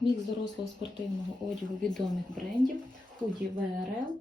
Мікс дорослого спортивного одягу відомих брендів. Худі VRL.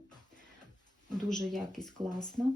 Дуже якість класна.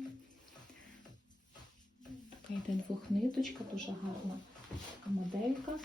Така йде двохниточка, дуже гарна така моделька.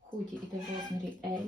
Худі йде в розмірі L.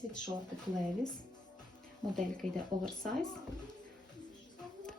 Світшотик Levis. Моделька йде оверсайз.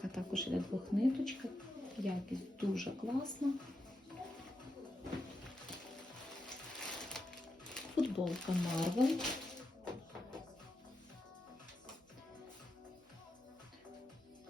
Така також йде двохниточка. Якість дуже класна. Футболка Marvel.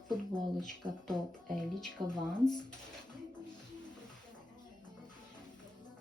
Футболочка топ Елічка Vans.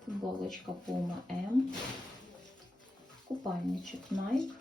Футболочка Puma M. Купальничок Nike.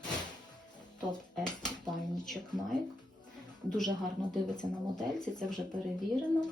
Дуже гарно дивиться на модельці, це вже перевірено.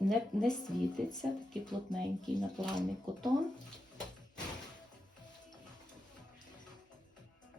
Не, не світиться, такий плотненький натуральний котон.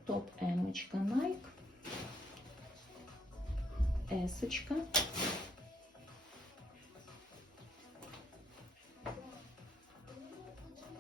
Топ емочка Nike. Есочка.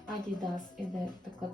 Adidas іде така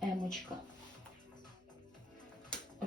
емочка.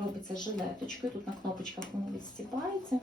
Робиться жилеточкою. Тут на кнопочках воно відстібається.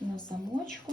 На замочку.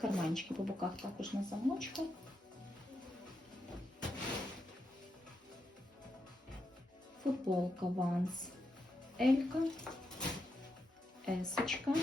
Карманчики по боках також на замочку. Футболка Vans Елька, Есочка,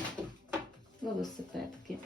велосипедки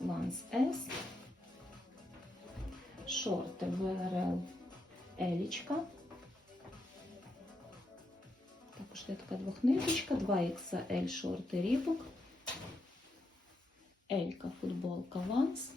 Vans S, шорти VRL Елічка. Також є така двохниточка, 2XL шорти Рібок, Елька футболка Vans.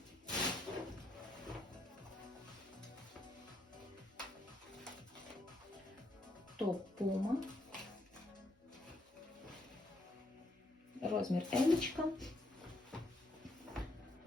Топ Puma. Розмір Елічка.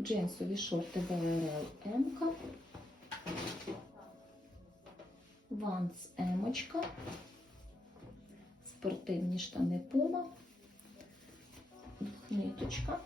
Джинсові шорти VRL М. Ванс Емочка. Спортивні штани Puma. Ниточка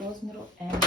розміру М.